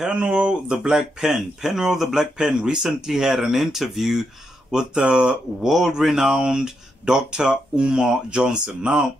Penuel the Black Pen. Penuel the Black Pen recently had an interview with the world renowned Dr. Umar Johnson. Now,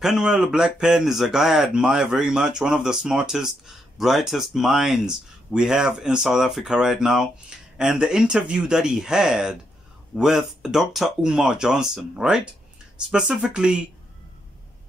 Penuel the Black Pen is a guy I admire very much, one of the smartest, brightest minds we have in South Africa right now. And the interview that he had with Dr. Umar Johnson, right? Specifically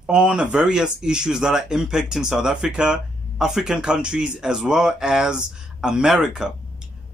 on various issues that are impacting South Africa African countries as well as America,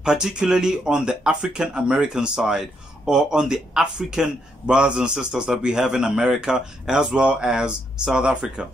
particularly on the African American side or on the African brothers and sisters that we have in America as well as South Africa.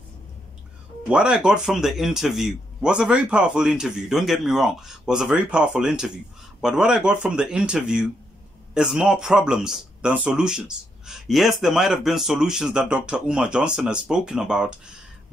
What I got from the interview was a very powerful interview, don't get me wrong, was a very powerful interview. But what I got from the interview is more problems than solutions. Yes, there might have been solutions that Dr. Umar Johnson has spoken about,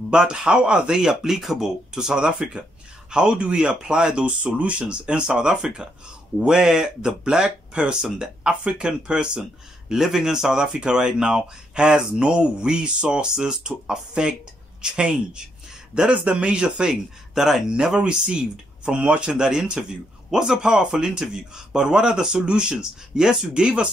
but how are they applicable to South Africa? How do we apply those solutions in South Africa where the black person, the African person living in South Africa right now has no resources to affect change? That is the major thing that I never received from watching that interview. Was a powerful interview, but what are the solutions? Yes, you gave us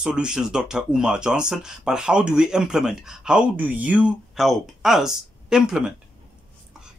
solutions, Dr. Umar Johnson, but how do we implement? How do you help us implement.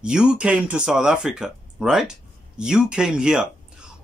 You came to South Africa, right? You came here.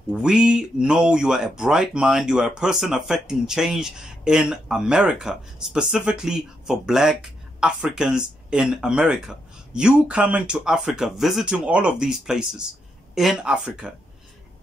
We know you are a bright mind, you are a person affecting change in America, specifically for black Africans in America. You coming to Africa, visiting all of these places in Africa,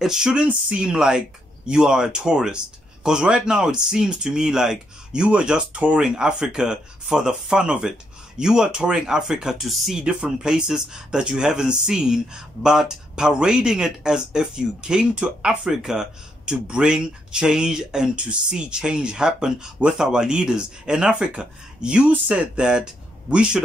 it shouldn't seem like you are a tourist. Because right now it seems to me like you are just touring Africa for the fun of it. You are touring Africa to see different places that you haven't seen, but parading it as if you came to Africa to bring change and to see change happen with our leaders in Africa. You said that we should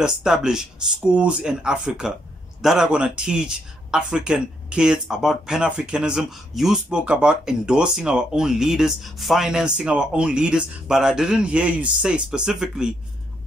establish schools in Africa that are going to teach African kids about Pan-Africanism. You spoke about endorsing our own leaders, financing our own leaders, but I didn't hear you say specifically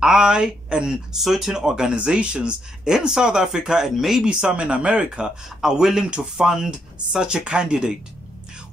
I and certain organizations in South Africa and maybe some in America are willing to fund such a candidate.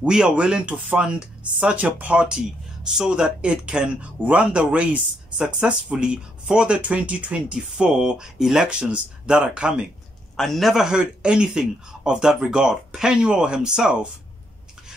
We are willing to fund such a party so that it can run the race successfully for the 2024 elections that are coming. I never heard anything of that regard. Penuel himself,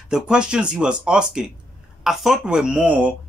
the questions he was asking, I thought were more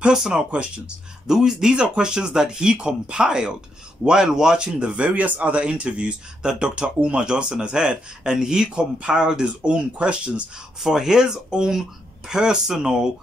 personal questions. These, these are questions that he compiled while watching the various other interviews that Dr. Umar Johnson has had, and he compiled his own questions for his own personal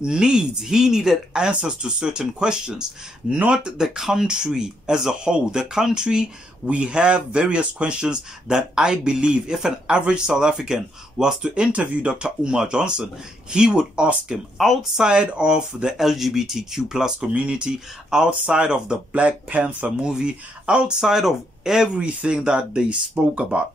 needs. He needed answers to certain questions, not the country as a whole. The country, we have various questions that I believe if an average South African was to interview Dr. Umar Johnson, he would ask him outside of the LGBTQ plus community, outside of the Black Panther movie, outside of everything that they spoke about,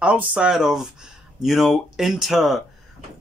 outside of, you know, inter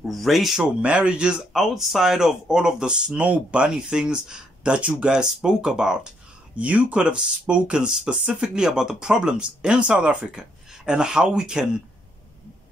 racial marriages outside of all of the snow bunny things that you guys spoke about. You could have spoken specifically about the problems in South Africa and how we can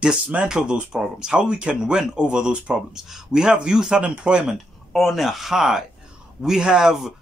dismantle those problems, how we can win over those problems. We have youth unemployment on a high. We have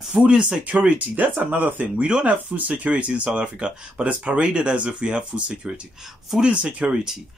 food insecurity. That's another thing. We don't have food security in South Africa, but it's paraded as if we have food security. Food insecurity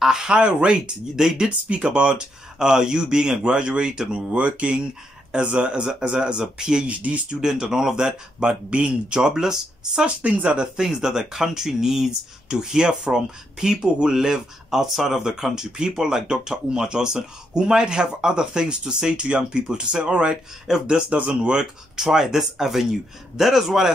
a high rate. They did speak about uh, you being a graduate and working as a, as a, as a, as a PhD student and all of that, but being jobless. Such things are the things that the country needs to hear from people who live outside of the country. People like Dr. Umar Johnson, who might have other things to say to young people to say, all right, if this doesn't work, try this avenue. That is what I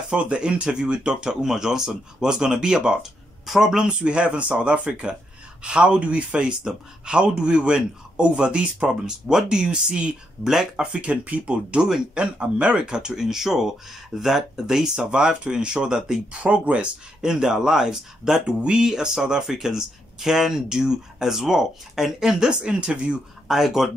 thought the interview with Dr. Umar Johnson was going to be about. Problems we have in South Africa how do we face them? How do we win over these problems? What do you see black African people doing in America to ensure that they survive, to ensure that they progress in their lives, that we as South Africans can do as well? And in this interview, I got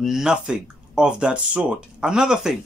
nothing of that sort. Another thing,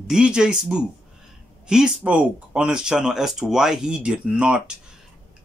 DJ Sbu, he spoke on his channel as to why he did not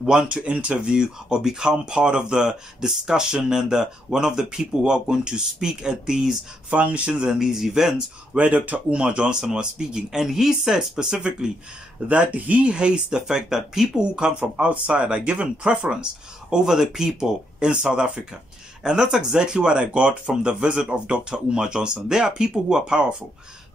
want to interview or become part of the discussion and the one of the people who are going to speak at these functions and these events where Dr. Umar Johnson was speaking. And he said specifically that he hates the fact that people who come from outside are given preference over the people in South Africa. And that's exactly what I got from the visit of Dr. Umar Johnson. There are people who are powerful,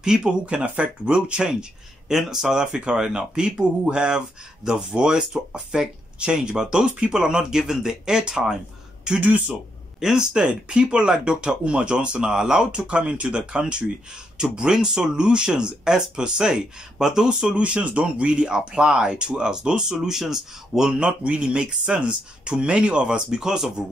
people who can affect real change in South Africa right now. People who have the voice to affect change, but those people are not given the airtime to do so. Instead, people like Dr. Umar Johnson are allowed to come into the country to bring solutions as per se, but those solutions don't really apply to us. Those solutions will not really make sense to many of us because of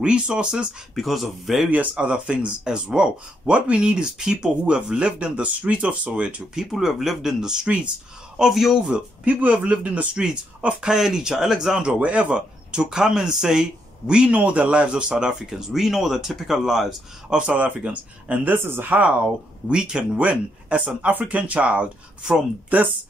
resources, because of various other things as well. What we need is people who have lived in the streets of Soweto, people who have lived in the streets of Yeoville, people who have lived in the streets of Khayelitsha, Alexandra, wherever, to come and say, we know the lives of South Africans. We know the typical lives of South Africans. And this is how we can win as an African child from this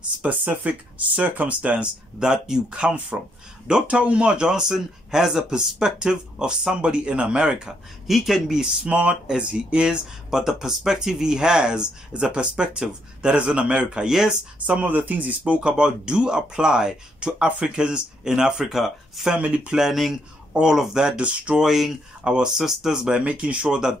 specific circumstance that you come from. Dr. Umar Johnson has a perspective of somebody in America. He can be smart as he is, but the perspective he has is a perspective that is in America. Yes, some of the things he spoke about do apply to Africans in Africa. Family planning, all of that, destroying our sisters by making sure that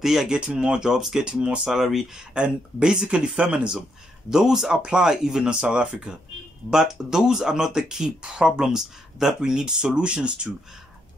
they are getting more jobs, getting more salary, and basically feminism. Those apply even in South Africa. But those are not the key problems that we need solutions to.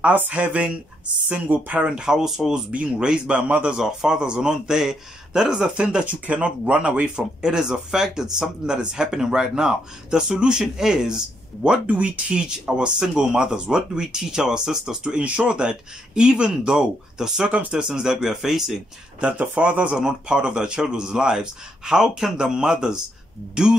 Us having single parent households being raised by mothers or fathers are not there. That is a thing that you cannot run away from. It is a fact. It's something that is happening right now. The solution is what do we teach our single mothers? What do we teach our sisters to ensure that even though the circumstances that we are facing, that the fathers are not part of their children's lives, how can the mothers do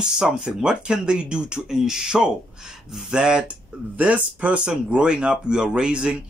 something? What can they do to ensure that this person growing up you are raising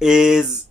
is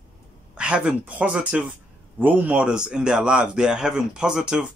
having positive role models in their lives? They are having positive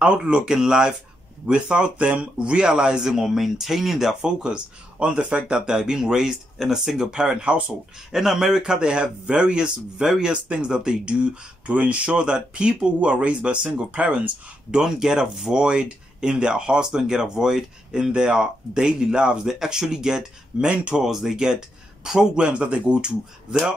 outlook in life without them realizing or maintaining their focus on the fact that they're being raised in a single parent household. In America, they have various, various things that they do to ensure that people who are raised by single parents don't get a void in their hearts, don't get a void in their daily lives. They actually get mentors, they get programs that they go to. There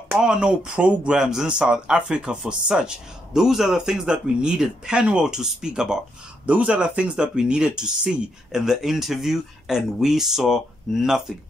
are no programs in South Africa for such. Those are the things that we needed Penuel to speak about. Those are the things that we needed to see in the interview, and we saw nothing.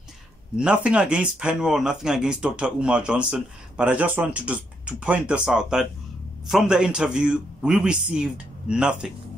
Nothing against Penuel, nothing against Dr. Umar Johnson, but I just wanted to, to point this out that from the interview, we received nothing.